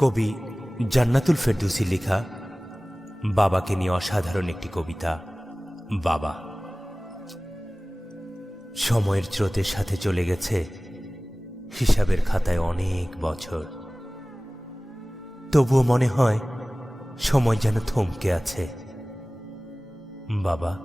কবি জান্নাতুল ফেরদৌসি লেখা বাবাকে নিয়ে অসাধারণ একটি কবিতা, বাবা। সময়ের স্রোতের সাথে চলে গেছে হিসাবের খাতায় অনেক বছর। তবুও মনে হয় সময় যেন থমকে আছে। বাবা,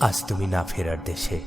আজ তুমি না ফেরার দেশে।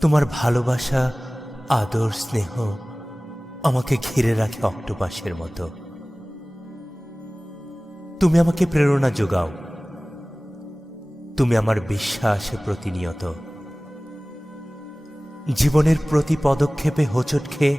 তোমার ভালোবাসা, আদর, স্নেহ আমাকে ঘিরে রাখে অক্টোপাসের মতো। তুমি আমাকে প্রেরণা যোগাও। তুমি আমার বিশ্বাসে প্রতিনিয়ত। জীবনের প্রতি পদক্ষেপে হোঁচট খেয়ে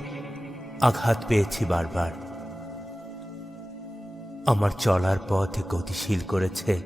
আঘাত পেয়েছি বারবার। আমার চলার পথ গতিশীল করেছে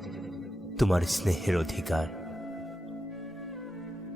তোমার স্নেহের অধিকার।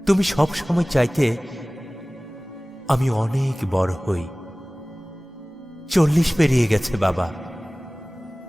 তুমি সব সময় চাইতে আমি অনেক বড় হই। চল্লিশ পেরিয়ে গেছে, বাবা।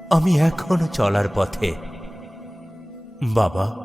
আমি এখনও চলার পথে। বাবা,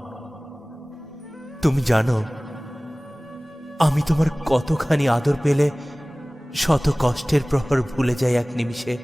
তুমি জানো, আমি তোমার কতখানি আদর পেলে শত কষ্টের প্রহর ভুলে যাই এক নিমিষে।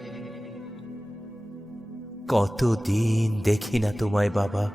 কতদিন দেখি না তোমায়, বাবা।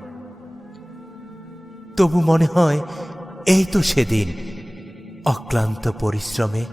তবু মনে হয়, এই তো সেদিন, অক্লান্ত পরিশ্রমে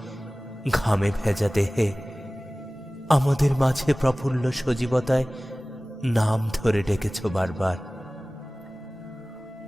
ঘামে ভেজা দেহে। আমাদের মাঝে প্রফুল্ল সজীবতায় নাম ধরে ডেকেছ বারবার।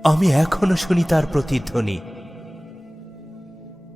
আমি এখনও শুনি তার প্রতিধ্বনি।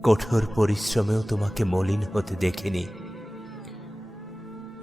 কঠোর পরিশ্রমেও তোমাকে মলিন হতে দেখিনি।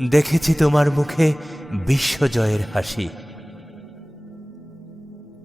দেখেছি তোমার মুখে বিশ্বজয়ের হাসি।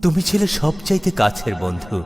তুমি ছিলে সবচাইতে কাছের বন্ধু।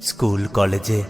স্কুল, কলেজে,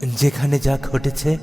যেখানে যা ঘটেছে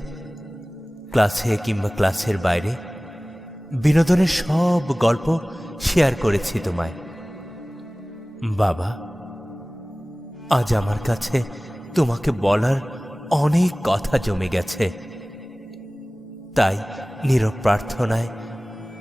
ক্লাসে কিংবা ক্লাসের বাইরে বিনোদনের সব গল্প শেয়ার করেছি তোমায়। বাবা, আজ আমার কাছে তোমাকে বলার অনেক কথা জমে গেছে। তাই নীরব প্রার্থনায়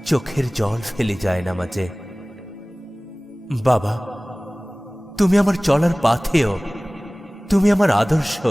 চোখের জল ফেলে যায় না মাঝে। বাবা, তুমি আমার চলার পাথেও তুমি আমার আদর্শ,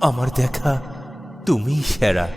আমার দেখা তুমিই সেরা